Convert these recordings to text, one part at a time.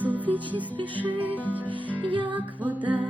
вічі спішить, як вода,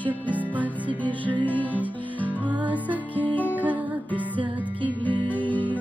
що крізь пальці біжить, а за кілька десятків літ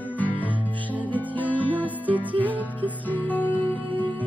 вже від юності тільки слід.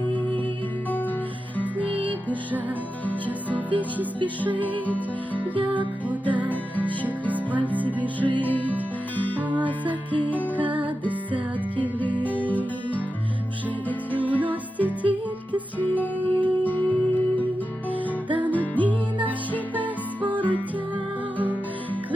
Дні біжать, час у вічі спішить,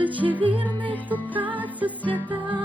Кличе вірних тут праця свята,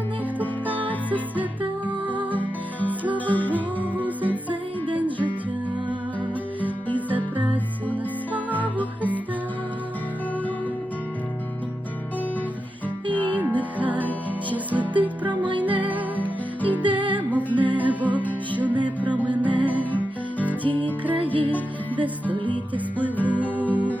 де століття спливуть,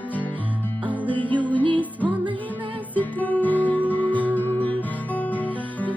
але юність вони не зітруть.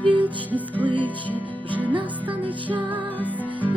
Вічність кличе, вже настане час,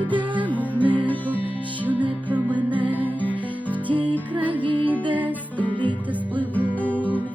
йдемо в небо, що не промине, в ті краї, де століття спливуть,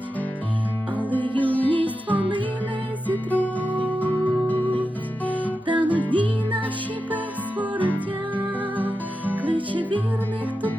але юність вони не зітруть, та нудні наші без вороття, кличе вірних тут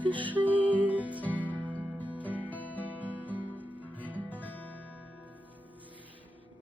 Дні